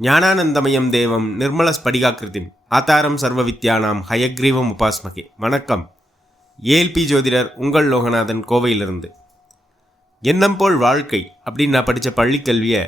ஞானானந்தமயம் தேவம் நிர்மல ஸ்படிகாக்கிருத்தின் ஆதாரம் சர்வ வித்யானாம் ஹயக்ரீவம் உபாஸ்மகே வணக்கம் ஏஎல்பி ஜோதிடர் உங்கள் லோகநாதன் கோவையிலிருந்து. எண்ணம் போல் வாழ்க்கை அப்படின்னு நான் படித்த பள்ளிக்கல்வியை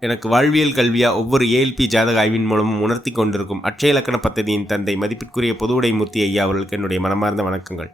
எனக்கு வாழ்வியல் கல்வியாக ஒவ்வொரு ஏஎல்பி ஜாதக ஆய்வின் மூலமும் உணர்த்தி கொண்டிருக்கும் அட்சய இலக்கண பத்ததியின் தந்தை மதிப்பிற்குரிய பொதுவுடைமூர்த்தி ஐயா அவர்களுக்கு என்னுடைய மனமார்ந்த வணக்கங்கள்.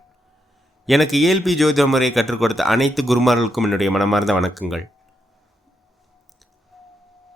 எனக்கு ஏஎல்பி ஜோதிட முறையை கற்றுக் கொடுத்த அனைத்து குருமார்களுக்கும் என்னுடைய மனமார்ந்த வணக்கங்கள்.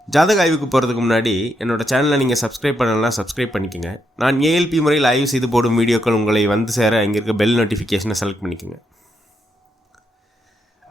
ஜாதக ஆய்வுக்கு போகிறதுக்கு முன்னாடி என்னோடய சேனலை நீங்கள் சப்ஸ்கிரைப் பண்ணலாம் சப்ஸ்கிரைப் பண்ணிக்கோங்க. நான் ஏஎல்பி முறையில் ஆய்வு செய்து போடும் வீடியோக்கள் உங்களை வந்து சேர இங்கே இருக்க பெல் நோட்டிஃபிகேஷனை செலக்ட் பண்ணிக்கோங்க.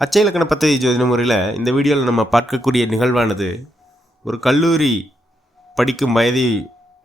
அச்சய இலக்கண பദ്ധதி ஜோதிட முறையில் இந்த வீடியோவில் நம்ம பார்க்கக்கூடிய நிகழ்வானது ஒரு கல்லூரி படிக்கும் வயதி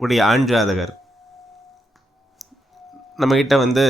உடைய ஆண் ஜாதகர். நம்மக்கிட்ட வந்து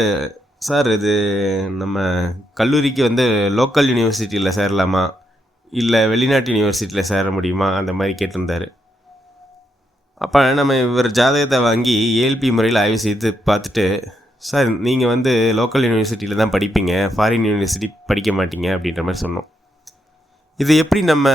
சார் இது நம்ம கல்லூரிக்கு வந்து லோக்கல் யூனிவர்சிட்டியில் சேரலாமா? இல்லை வெளிநாட்டு யூனிவர்சிட்டியில் சேர முடியுமா? அந்த மாதிரி கேட்டிருந்தார். அப்போ நம்ம இவர் ஜாதகத்தை வாங்கி ஏஎல்பி முறையில் ஆய்வு செய்து பார்த்துட்டு சார் நீங்கள் வந்து லோக்கல் யூனிவர்சிட்டியில் தான் படிப்பீங்க ஃபாரின் யூனிவர்சிட்டி படிக்க மாட்டீங்க அப்படின்ற மாதிரி சொன்னோம். இது எப்படி நம்ம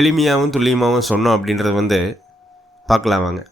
எளிமையாகவும் துல்லியமாகவும் சொன்னோம் அப்படின்றது வந்து பார்க்கலாம் வாங்க.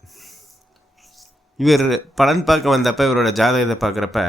இவர் பலன் பார்க்க வந்தப்போ இவரோட ஜாதகத்தை பார்க்குறப்ப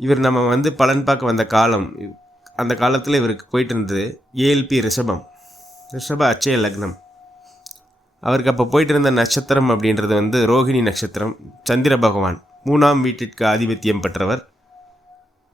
இவர் நம்ம வந்து பலன் பார்க்க வந்த காலம் அந்த காலத்தில் இவருக்கு போயிட்டு இருந்தது ஏஎல்பி ரிஷபம். ரிஷப அச்சய லக்னம். அவருக்கு அப்போ போயிட்டு இருந்த நட்சத்திரம் அப்படின்றது வந்து ரோஹிணி நட்சத்திரம் சந்திர பகவான். மூணாம் வீட்டிற்கு ஆதிபத்தியம் பெற்றவர்.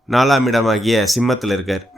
நாலாம் இடமாகிய சிம்மத்தில் இருக்கார்.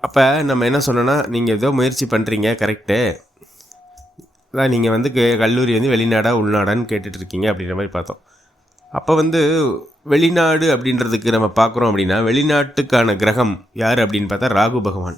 அப்போ நம்ம என்ன சொன்னோன்னா நீங்கள் ஏதோ முயற்சி பண்ணுறீங்க கரெக்டு அதான் நீங்கள் வந்து க- கல்லூரி வந்து வெளிநாடா உள்நாடான்னு கேட்டுட்ருக்கீங்க அப்படின்ற மாதிரி பார்த்தோம். அப்போ வந்து வெளிநாடு அப்படின்றதுக்கு நம்ம பார்க்குறோம் அப்படின்னா வெளிநாட்டுக்கான கிரகம் யார் அப்படின்னு பார்த்தா ராகு பகவான்.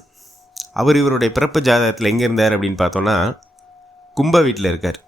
அவர் இவருடைய பிறப்பு ஜாதகத்தில் எங்கே இருந்தார் அப்படின்னு பார்த்தோன்னா கும்ப வீட்டில் இருக்கார்.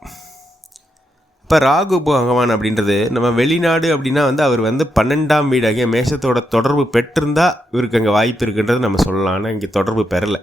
இப்போ ராகு பகவான் அப்படின்றது நம்ம வெளிநாடு அப்படின்னா வந்து அவர் வந்து பன்னெண்டாம் வீடாகிய மேஷத்தோட தொடர்பு பெற்றிருந்தால் இவருக்கு அங்கே வாய்ப்பு இருக்குன்றது நம்ம சொல்லலாம். ஆனால் இங்கே தொடர்பு பெறலை.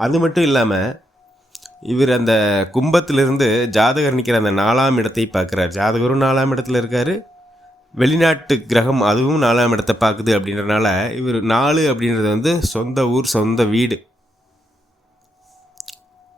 அது மட்டும் இல்லாமல் இவர் அந்த கும்பத்திலிருந்து ஜாதகர் நிற்கிற அந்த நாலாம் இடத்தை பார்க்குறார். ஜாதகரும் நாலாம் இடத்துல இருக்கார். வெளிநாட்டு கிரகம் அதுவும் நாலாம் இடத்தை பார்க்குது அப்படின்றனால இவர் நாலு அப்படின்றது வந்து சொந்த ஊர் சொந்த வீடு.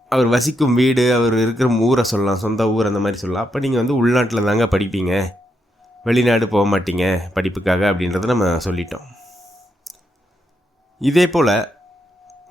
அவர் வசிக்கும் வீடு அவர் இருக்கிற ஊரை சொல்லலாம். சொந்த ஊர் அந்த மாதிரி சொல்லலாம். அப்போ நீங்கள் வந்து உள்நாட்டில் தாங்க படிப்பீங்க. வெளிநாடு போக மாட்டீங்க படிப்புக்காக அப்படின்றத நம்ம சொல்லிட்டோம். இதே போல்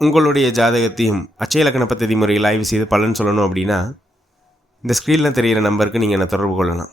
உங்களுடைய ஜாதகத்தையும் அச்சயலக்கண பத்ததி முறையில் ஆய்வு செய்து பலன் சொல்லணும் அப்படின்னா இந்த ஸ்க்ரீனில் தெரிகிற நம்பருக்கு நீங்கள் என்னை தொடர்பு கொள்ளலாம்.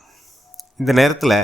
இந்த நேரத்தில்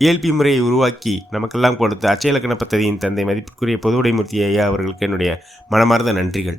இயல்பி முறையை உருவாக்கி நமக்கெல்லாம் கொடுத்த அச்சயலக்கண பத்ததியின் தந்தை மதிப்பிற்குரிய பொதுவுடைமூர்த்தி ஐயா அவர்களுக்கு என்னுடைய மனமார்ந்த நன்றிகள்.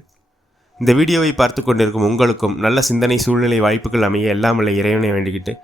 இந்த வீடியோவை பார்த்து கொண்டிருக்கும் உங்களுக்கும் நல்ல சிந்தனை சூழ்நிலை வாய்ப்புகள் அமைய எல்லாமல்ல இறைவனை வேண்டிக்கிட்டு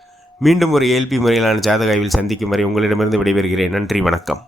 மீண்டும் ஒரு ஏல்பி முறையிலான ஜாதக ஆய்வில் சந்திக்கும் வரை உங்களிடமிருந்து விடைபெறுகிறேன். நன்றி வணக்கம்.